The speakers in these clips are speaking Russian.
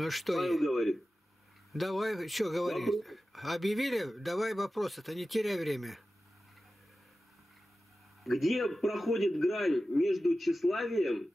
Ну что? Павел говорит. Давай, что говоришь? Вопрос. Объявили? Давай вопрос, это не теряй время. Где проходит грань между тщеславием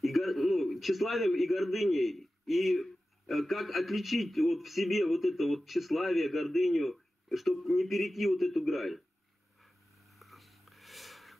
и, гор- ну, тщеславием и гордыней? И э, как отличить вот в себе вот это вот тщеславие, гордыню, чтобы не перейти вот эту грань?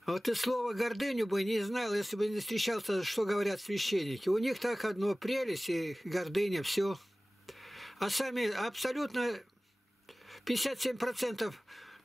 А вот ты слово гордыню бы не знал, если бы не встречался, что говорят священники. У них так одно прелесть и гордыня, все. А сами абсолютно 57%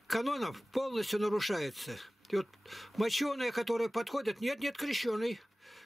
канонов полностью нарушается. И вот моченые, которые подходят, нет, нет, крещеный.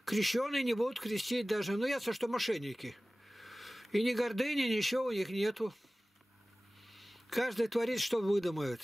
Крещеные не будут крестить даже. Ну, ясно, что мошенники. И ни гордыни, ничего у них нету. Каждый творит, что выдумает.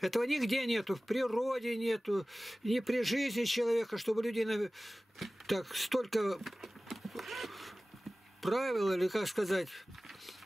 Этого нигде нету, в природе нету, ни при жизни человека, чтобы люди так столько правил, или как сказать,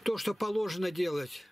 то, что положено делать.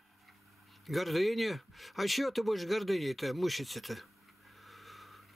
Гордыня. А чего ты будешь гордыней-то, мучиться-то?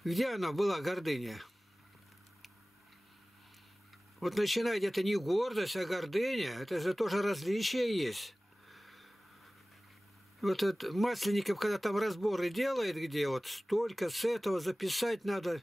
Где она была, гордыня? Вот начинает это не гордость, а гордыня. Это же тоже различие есть. Вот этот Масленников, когда там разборы делает, где вот столько с этого записать надо,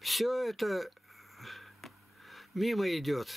все это мимо идет.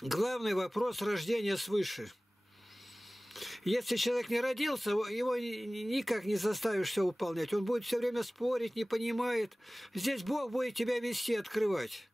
Главный вопрос рождения свыше. Если человек не родился, его ни- ни- никак не заставишь все выполнять. Он будет все время спорить, не понимает. Здесь Бог будет тебя вести, открывать.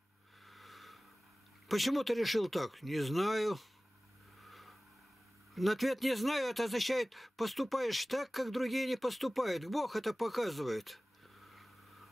Почему ты решил так? Не знаю. На ответ «не знаю» это означает «поступаешь так, как другие не поступают». Бог это показывает.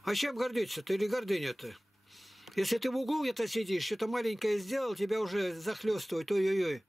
А чем гордиться-то или гордыня-то? Если ты в углу где-то сидишь, что-то маленькое сделал, тебя уже захлестывает, ой-ой-ой.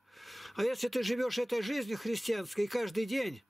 А если ты живешь этой жизнью христианской каждый день,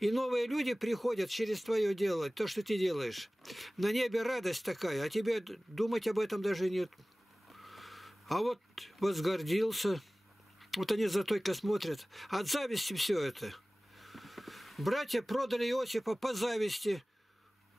и новые люди приходят через твое дело, то, что ты делаешь, на небе радость такая, а тебе думать об этом даже нет. А вот возгордился, вот они за только смотрят. От зависти все это. Братья продали Иосифа по зависти.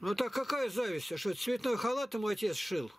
Ну так какая зависть? А что, цветной халат ему отец шил?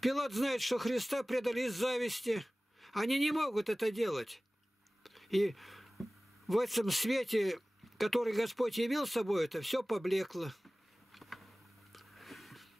Пилат знает, что Христа предали из зависти. Они не могут это делать. И в этом свете, который Господь явил собой, это все поблекло.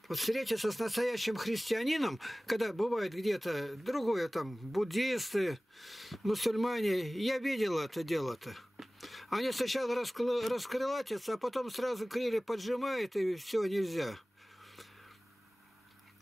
Вот встретиться с настоящим христианином, когда бывает где-то другое, там, буддисты, мусульмане, я видел это дело-то. Они сначала раскры- раскрылатятся, а потом сразу крылья поджимают, и все, нельзя.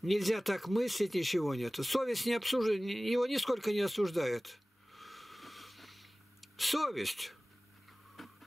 Нельзя так мыслить, ничего нет. Совесть не обсуждает, его нисколько не осуждает. Совесть.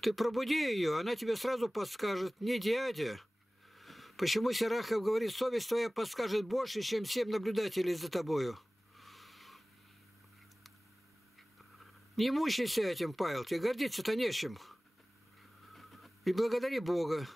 Ты пробуди ее, она тебе сразу подскажет. Не дядя. Почему Серахов говорит, совесть твоя подскажет больше, чем семь наблюдателей за тобою? Не мучайся этим, Павел, тебе гордиться-то нечем. И благодари Бога.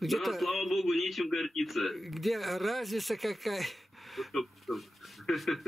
Да, Где-то, слава Богу, нечем гордиться. где разница какая.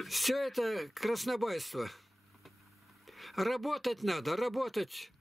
Все это краснобайство. Работать надо, работать.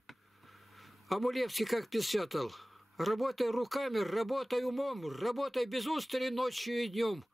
А Мулевский как печатал. Работай руками, работай умом, работай без устали ночью и днем.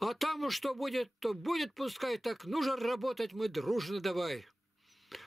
А там уж что будет, то будет пускай так. Нужно работать мы дружно давай.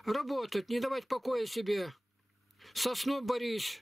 Работать, не давать покоя себе. Со сном борись.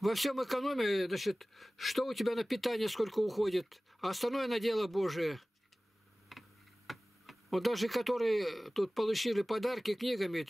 Во всем экономии, значит, что у тебя на питание, сколько уходит, а остальное на дело Божие. Вот даже которые тут получили подарки книгами,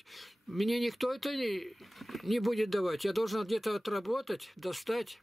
мне никто это не, не будет давать. Я должен где-то отработать, достать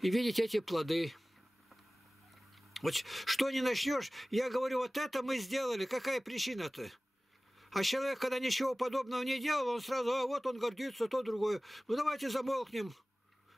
и видеть эти плоды. Вот что не начнешь, я говорю, вот это мы сделали, какая причина-то? А человек, когда ничего подобного не делал, он сразу, а вот он гордится, то другое. Ну давайте замолкнем.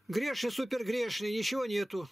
Грешный, супергрешный, ничего нету.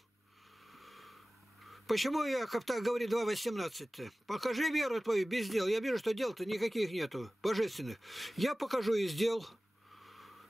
Почему Яков так говорит 2.18-то? Покажи веру твою без дел. Я вижу, что дел-то никаких нету, божественных. Я покажу и сделал.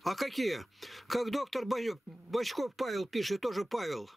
А какие? Как доктор Бачков Павел пишет, тоже Павел.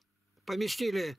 Поместили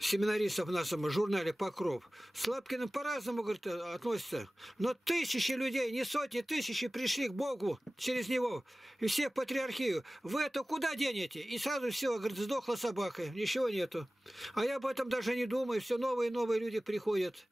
семинаристов в нашем журнале «Покров». С Лапкиным по-разному, говорит, относятся. Но тысячи людей, не сотни, тысячи пришли к Богу через него. И все в патриархию. Вы это куда денете? И сразу все, говорит, сдохла собака. Ничего нету. А я об этом даже не думаю. Все новые и новые люди приходят.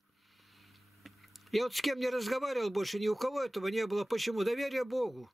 Я вот с кем не разговаривал больше, ни у кого этого не было. Почему? Доверие Богу.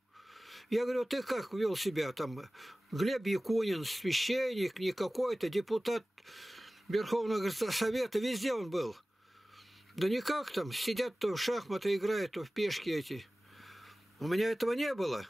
Я говорю, ты как вел себя там? Глеб Якунин, священник, не какой-то, депутат Верховного Совета, везде он был. Да никак там, сидят то в шахматы играют, то в пешки эти. У меня этого не было.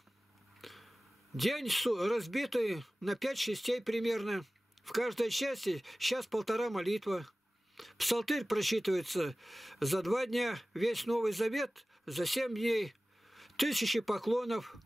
День разбитый на пять частей примерно. В каждой части сейчас полтора молитва. Псалтырь просчитывается за два дня, весь Новый Завет за семь дней. Тысячи поклонов.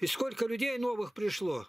И сколько людей новых пришло.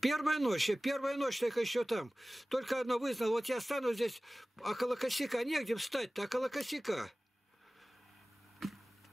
Первая ночь, первая ночь только еще там. Только одно вызнал, вот я стану здесь около косяка, негде встать-то, около косяка.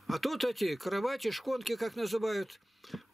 А тут эти кровати, шконки, как называют,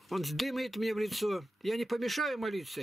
он дымит мне в лицо. Я не помешаю молиться?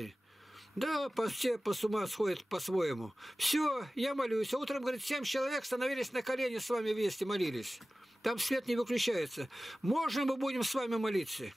Да, по все по с ума сходят по-своему. Все, я молюсь. А утром, говорит, семь человек становились на колени с вами вместе, молились. Там свет не выключается. Можно мы будем с вами молиться?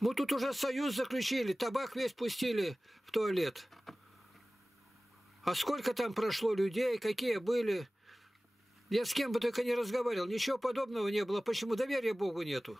Мы тут уже союз заключили, табак весь пустили в туалет. А сколько там прошло людей, какие были? Я с кем бы только не разговаривал, ничего подобного не было. Почему доверия Богу нету?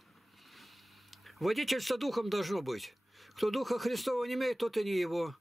Водительство духом должно быть. Кто духа Христова не имеет, тот и не его.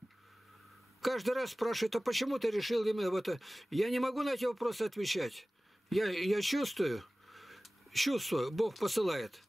Каждый раз спрашивают, а почему ты решил именно в это? Я не могу на эти вопросы отвечать. Я, я чувствую, чувствую, Бог посылает.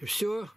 И все.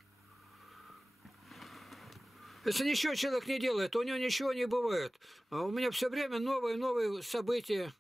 Если ничего человек не делает, то у него ничего не бывает. А у меня все время новые новые события.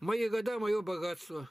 Мои года, мое богатство.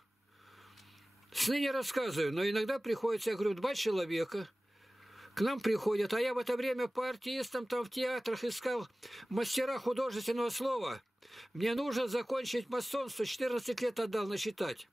Сны не рассказываю, но иногда приходится, я говорю, два человека к нам приходят, а я в это время по артистам там в театрах искал мастера художественного слова. Мне нужно закончить масонство, 14 лет отдал насчитать.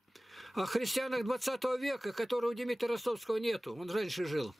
О христианах 20 века, которые у Дмитрия Ростовского нету, он раньше жил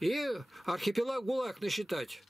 и архипелаг ГУЛАГ насчитать.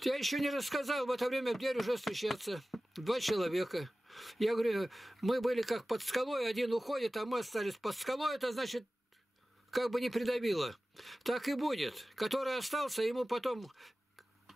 Я еще не рассказал, в это время в дверь уже встречаться два человека. Я говорю, мы были как под скалой, один уходит, а мы остались под скалой, это значит, как бы не придавило. Так и будет. Который остался, ему потом,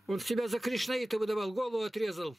он себя за Кришнаита выдавал, голову отрезал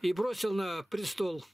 и бросил на престол.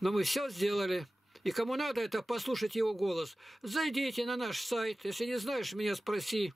Но мы все сделали. И кому надо это послушать его голос, зайдите на наш сайт, если не знаешь, меня спроси.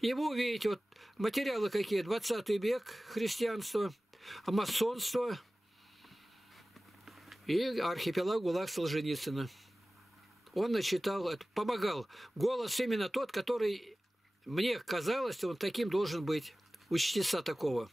И вы увидите вот материалы какие, 20 век, христианство, масонство и архипелаг ГУЛАГ Солженицына. Он начитал, помогал. Голос именно тот, который мне казалось, он таким должен быть, у такого.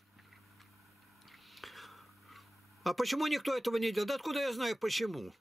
А почему никто этого не делал? Да откуда я знаю почему?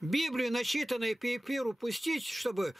Библию, начитанную по эфиру, пустить, чтобы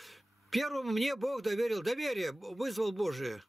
первому мне Бог доверил доверие, вызвал Божие.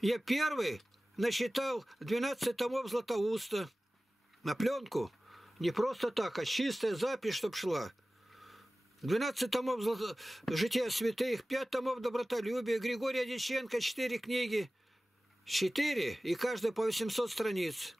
Я первый насчитал 12 томов Златоуста на пленку. Не просто так, а чистая запись, чтоб шла. 12 томов. «Жития святых», 5 томов «Добротолюбия», Григория Диченко, 4 книги. 4, и каждая по 800 страниц.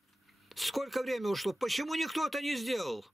Сколько времени ушло? Почему никто это не сделал?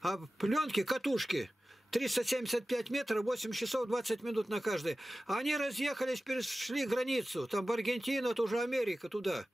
А пленки, катушки, 375 метров, 8 часов 20 минут на каждой. Они разъехались, перешли границу. Там в Аргентину, это уже Америка, туда.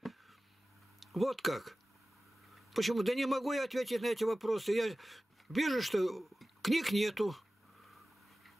Вот как. Почему? Да не могу я ответить на эти вопросы. Я вижу, что книг нету.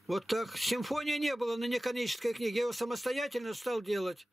Вот так. Симфония не было на неконической книге. Я его самостоятельно стал делать.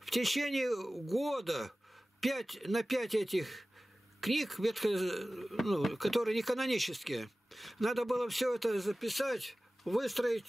В течение года 5 на 5 этих книг, ветко, ну, которые не канонические. Надо было все это записать, выстроить,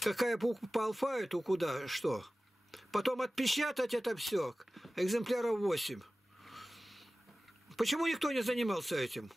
какая буква по алфавиту, куда, что. Потом отпечатать это все, экземпляров 8. Почему никто не занимался этим?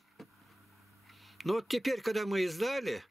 Но вот теперь, когда мы издали,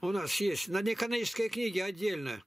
у нас есть на неканонической книге отдельно,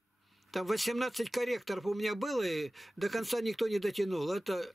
там 18 корректоров у меня было, и до конца никто не дотянул. Это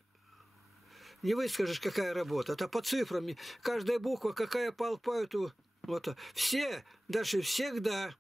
не выскажешь, какая работа. Это по цифрам. Каждая буква, какая по алфавиту. Вот. Все, даже всегда,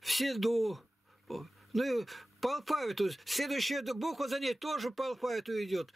вседу. Ну и по алфавиту. Следующая буква за ней тоже по алфавиту идет.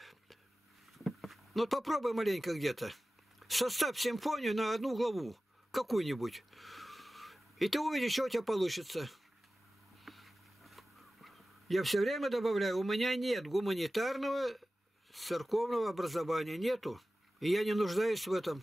Ну попробуй маленько где-то. Составь симфонию на одну главу. Какую-нибудь. И ты увидишь, что у тебя получится. Я все время добавляю, у меня нет гуманитарного церковного образования нету. И я не нуждаюсь в этом.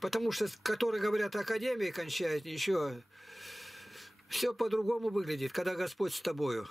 Потому что, которые говорят, академии кончают, ничего. Все по-другому выглядит, когда Господь с тобою.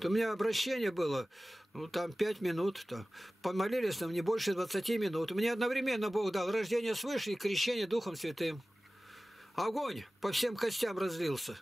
То у меня обращение было, ну, там, пять минут. то Помолились нам не больше 20 минут. Мне одновременно Бог дал рождение свыше и крещение Духом Святым. Огонь по всем костям разлился,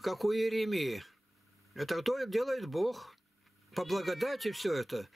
как у Иеремии. Это то делает Бог. По благодати все это.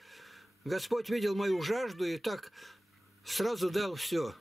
Господь видел мою жажду и так сразу дал все.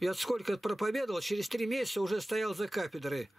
Я сколько проповедовал, через три месяца уже стоял за кафедрой.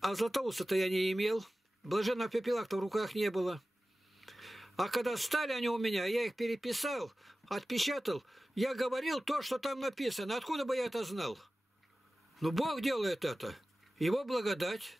А Златоуста-то я не имел. Блаженного пепелакта в руках не было. А когда стали они у меня, я их переписал, отпечатал, я говорил то, что там написано. Откуда бы я это знал? Ну, Бог делает это. Его благодать.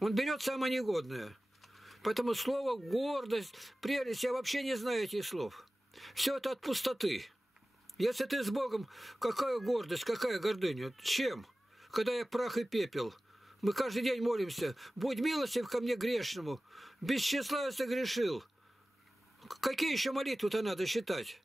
Он берет самое негодное. Поэтому слово гордость, прелесть, я вообще не знаю этих слов. Все это от пустоты. Если ты с Богом, какая гордость, какая гордыня? Чем? Когда я прах и пепел. Мы каждый день молимся. Будь милостив ко мне грешному. Без числа я согрешил. Какие еще молитвы-то надо считать?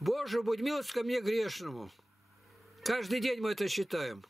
Боже, будь милостив ко мне грешному. Каждый день мы это считаем.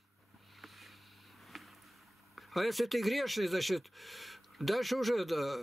А если ты грешный, значит, дальше уже да,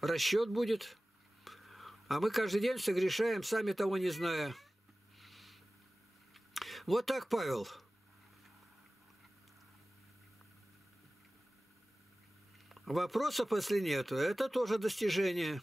расчет будет. А мы каждый день согрешаем, сами того не зная. Вот так, Павел. Вопросов, если нету, это тоже достижение.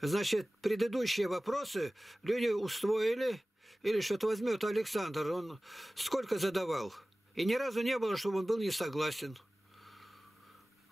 Значит, предыдущие вопросы люди устроили, или что-то возьмет Александр, он сколько задавал. И ни разу не было, чтобы он был не согласен.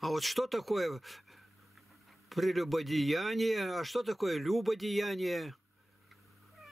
А вот что такое прелюбодеяние, а что такое любодеяние?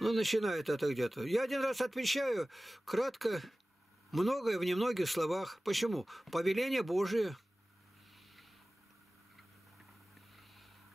Ну, начинает это где-то. Я один раз отвечаю кратко, многое в немногих словах. Почему? Повеление Божие.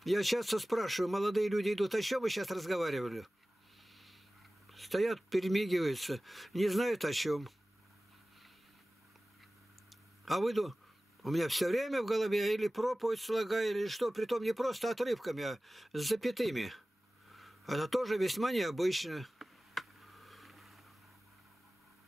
Я часто спрашиваю, молодые люди идут, о чем вы сейчас разговаривали? Стоят, перемигиваются, не знают о чем. А вы у меня все время в голове или проповедь слагаю, или что, притом не просто отрывками, а с запятыми. Это тоже весьма необычно.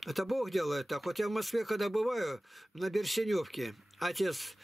Это Бог делает так. Вот я в Москве, когда бываю, на Берсеневке, отец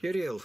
Кирилл,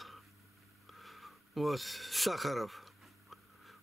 вот, Сахаров,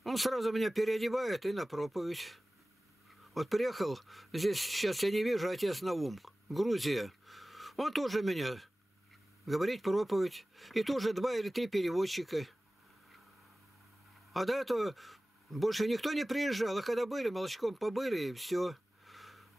он сразу меня переодевает и на проповедь. Вот приехал, здесь сейчас я не вижу, отец Наум, Грузия. Он тоже меня говорить проповедь. И тоже два или три переводчика. А до этого больше никто не приезжал. А когда были, молочком побыли, и все.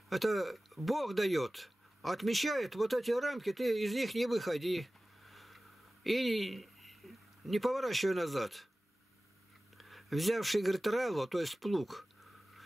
Это Бог дает. Отмечает вот эти рамки, ты из них не выходи. И не поворачивай назад. Взявший, говорит, рало, то есть плуг,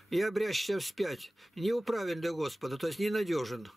и обрящся вспять, неуправен для Господа, то есть ненадежен.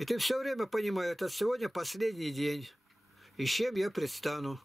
И ты все время понимаешь, это сегодня последний день. И с чем я предстану?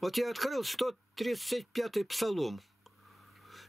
Вот я открыл 135-й псалом.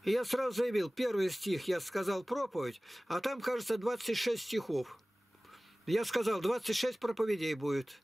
И я сразу заявил, первый стих я сказал проповедь, а там, кажется, 26 стихов. Я сказал, 26 проповедей будет.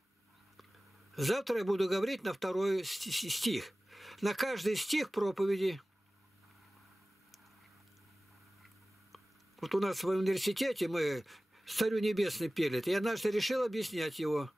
Завтра я буду говорить на второй стих. На каждый стих проповеди. Вот у нас в университете мы Царю Небесный пели. Я однажды решил объяснять его.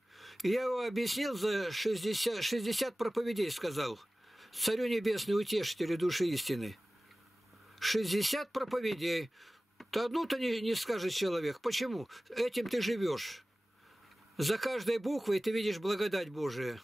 И я его объяснил за 60, 60 проповедей, сказал. Царю Небесный, утешителю души истины. 60 проповедей. То одну-то не, не скажет человек. Почему? Этим ты живешь. За каждой буквой ты видишь благодать Божия.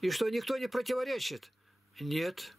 И что, никто не противоречит? Нет.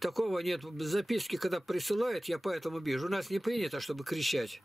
Такого нет. Записки, когда присылают, я поэтому вижу. У нас не принято, чтобы кричать.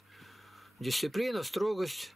Дисциплина, строгость.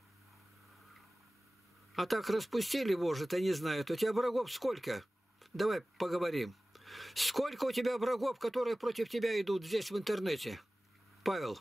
А так распустили, может, я не знаю. У тебя врагов сколько? Давай поговорим. Сколько у тебя врагов, которые против тебя идут здесь в интернете? Павел.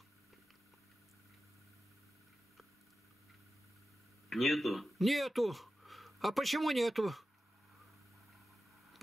Нету. Нету. А почему нету?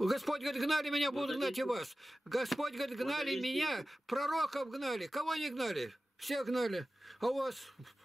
Господь говорит, гнали меня, будут гнать и вас. Господь говорит, гнали меня, пророков гнали. Кого не гнали? Всех гнали. А у вас,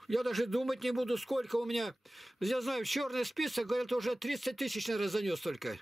я даже думать не буду, сколько у меня. Я знаю, в черный список, говорят, уже 30 тысяч, наверное, занес только.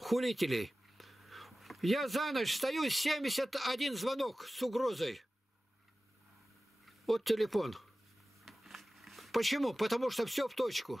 Хулителей. Я за ночь стою, 71 звонок с угрозой. Вот телефон. Почему? Потому что все в точку.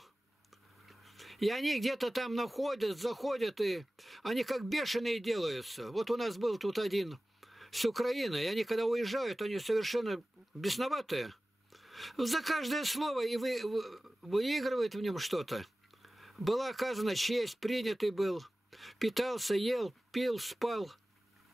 И они где-то там находят, заходят, и они как бешеные делаются. Вот у нас был тут один с Украины, и они когда уезжают, они совершенно бесноватые. За каждое слово и вы, вы, выигрывает в нем что-то. Была оказана честь, принятый был, питался, ел, пил, спал.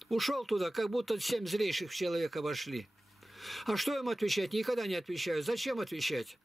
Ушел туда, как будто семь злейших человека вошли. А что им отвечать? Никогда не отвечаю. Зачем отвечать?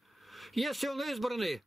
Если он избранный,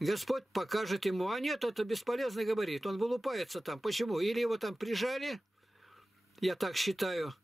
Господь покажет ему. А нет, это бесполезно говорит. Он вылупается там. Почему? Или его там прижали, я так считаю,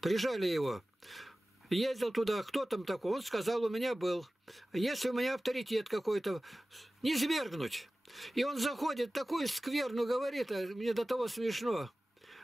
прижали его. Ездил туда, кто там такой? Он сказал, у меня был. Если у меня авторитет какой-то, не свергнуть. И он заходит, такую скверну говорит, а мне до того смешно.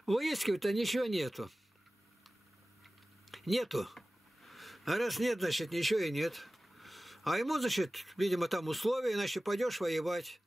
Выискивать-то ничего нету. Нету. А раз нет, значит, ничего и нет. А ему, значит, видимо, там условия, иначе пойдешь воевать.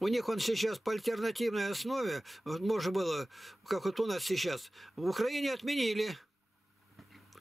У них он сейчас по альтернативной основе, можно было, как вот у нас сейчас, в Украине отменили.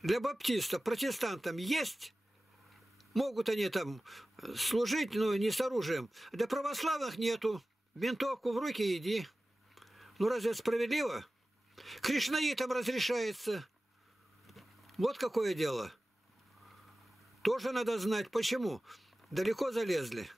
Для баптистов, протестантам есть, могут они там служить, но не с оружием. Для православных нету. Винтовку в руки иди. Ну разве справедливо? Кришнаитам разрешается. Вот какое дело. Тоже надо знать, почему. Далеко залезли.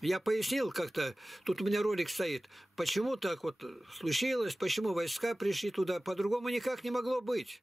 Я пояснил как-то, тут у меня ролик стоит, почему так вот случилось, почему войска пришли туда, по-другому никак не могло быть.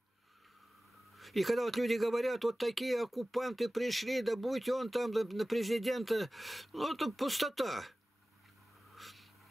И когда вот люди говорят, вот такие оккупанты пришли, да будь он там на президента, ну это пустота.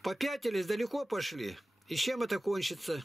Попятились, далеко пошли. И чем это кончится?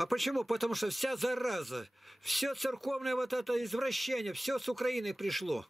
А почему? Потому что вся зараза, все церковное вот это извращение, все с Украины пришло.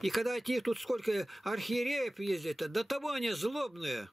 И когда от них тут сколько архиереев ездит, до того они злобные.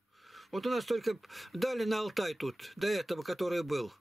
Вот у нас только дали на Алтай тут, до этого, который был.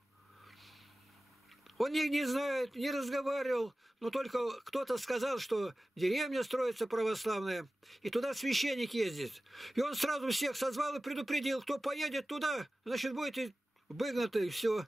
Он их не знает, не разговаривал, но только кто-то сказал, что деревня строится православная, и туда священник ездит. И он сразу всех созвал и предупредил, кто поедет туда, значит, будете выгнаты, и все.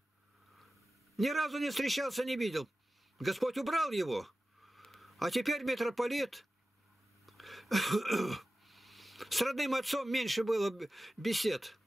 Ни разу не встречался, не видел. Господь убрал его. А теперь митрополит с родным отцом меньше было бесед.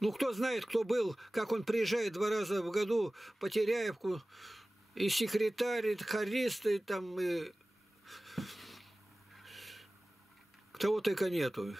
Ну, кто знает, кто был, как он приезжает два раза в году по Теряевку, и секретарь, и хорист, и там, и... Того только нету.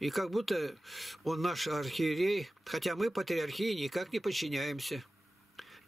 И как будто он наш архиерей, хотя мы патриархии никак не подчиняемся.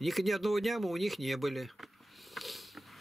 Ни, ни одного дня мы у них не были.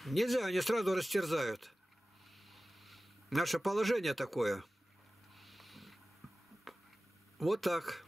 Нельзя, они сразу растерзают. Наше положение такое. Вот так.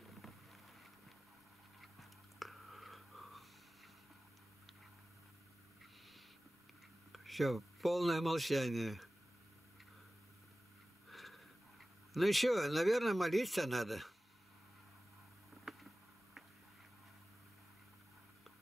Все, полное молчание. Ну еще, наверное, молиться надо.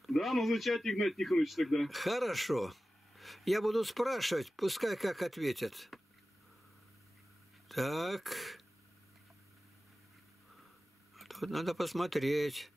Да, назначать Игнат Тихонович тогда. Хорошо. Я буду спрашивать, пускай как ответят. Так. Тут надо посмотреть.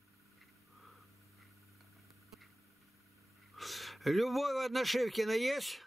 Любовь Одношивкина есть?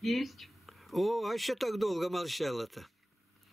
Есть. О, а что так долго молчала-то?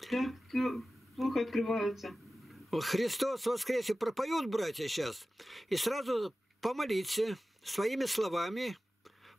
Так плохо открываются. Христос воскресе пропоют, братья, сейчас, и сразу помолиться своими словами,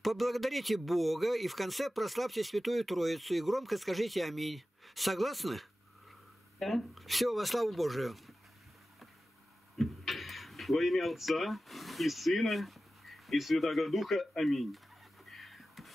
поблагодарите Бога и в конце прославьте Святую Троицу и громко скажите «Аминь». Согласны? Да. Все, во славу Божию. Во имя Отца и Сына и Святого Духа. Аминь.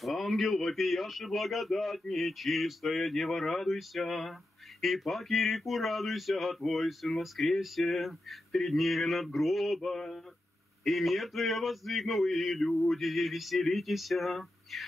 Ангел вопияши благодать нечистая, Дева радуйся, и по кирику радуйся, Твой Сын воскресе, три дни над гроба, и мертвые воздвигнул, и люди, веселитесь,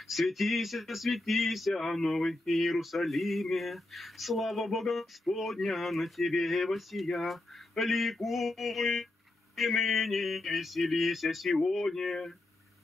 Светися, светися, новый Иерусалиме, слава Бога Господня на тебе восия, ликуй и ныне веселися сегодня.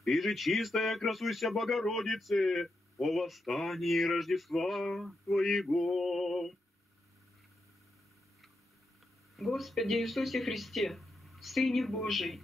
Ты же чистая, красуйся, Богородице, о восстании Рождества Твоего. Господи Иисусе Христе, Сыне Божий,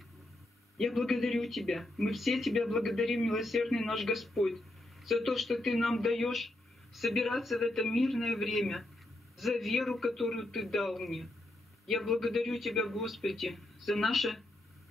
я благодарю Тебя. Мы все Тебя благодарим, милосердный наш Господь, за то, что Ты нам даешь собираться в это мирное время, за веру, которую Ты дал мне. Я благодарю Тебя, Господи, за наше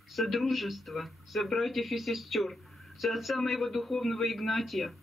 содружество, за братьев и сестер, за отца моего духовного Игнатия.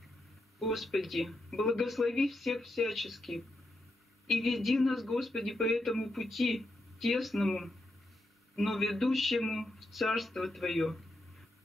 Господи, благослови всех всячески и веди нас, Господи, по этому пути тесному, но ведущему в Царство Твое.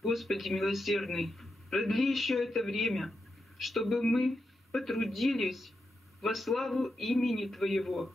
Господи милосердный, продли еще это время, чтобы мы потрудились во славу имени Твоего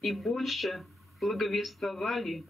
и больше благовествовали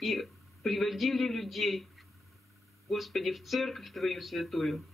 и приводили людей, Господи, в церковь Твою святую.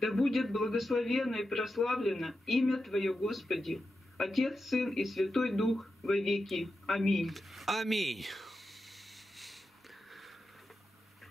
Да будет благословенно и прославлено имя Твое, Господи, Отец, Сын и Святой Дух во веки. Аминь. Аминь.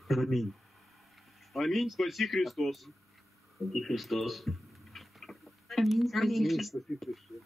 Аминь. Аминь, спаси Христос. И Христос. Аминь. Аминь. Спаси Христос.